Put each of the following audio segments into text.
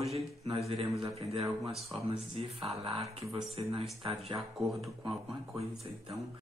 Hoje nós iremos aprender algumas formas de falar que você não está de acordo com alguma coisa. Então,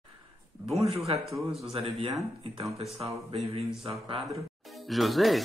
bonjour à tous, vous allez bien? Então, pessoal, bem-vindos ao quadro. José,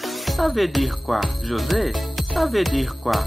veut dire quoi? José, veut dire quoi?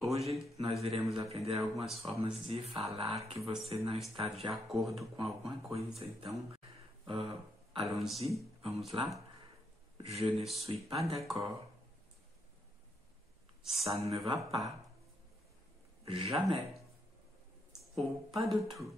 Hoje nós iremos aprender algumas formas de falar que você não está de acordo com alguma coisa. Então, uh, allons-y, vamos lá. Je ne suis pas d'accord. Ça ne va pas. Jamais. Ou pas du tout.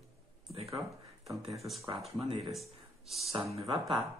D'accord? Então tem essas quatro maneiras. Ça ne va pas.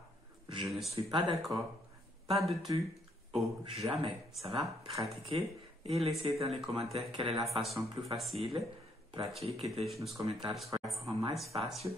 Je ne suis pas d'accord. Pas du tout ou jamais. Ça va? Pratiquez et laissez dans les commentaires quelle est la façon plus facile. Pratique e deixe nos comentários qual é a forma mais fácil.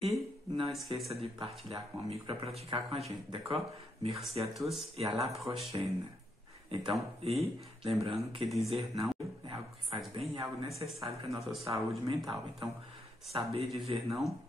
E não esqueça de partilhar com um amigo para praticar com a gente, d'accord? Merci à tous et à la prochaine. Então, e lembrando que dizer não é algo que faz bem e é algo necessário para a nossa saúde mental. Então, saber dizer não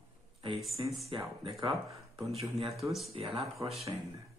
é essencial, d'accord? Bonne journée à tous et à la prochaine.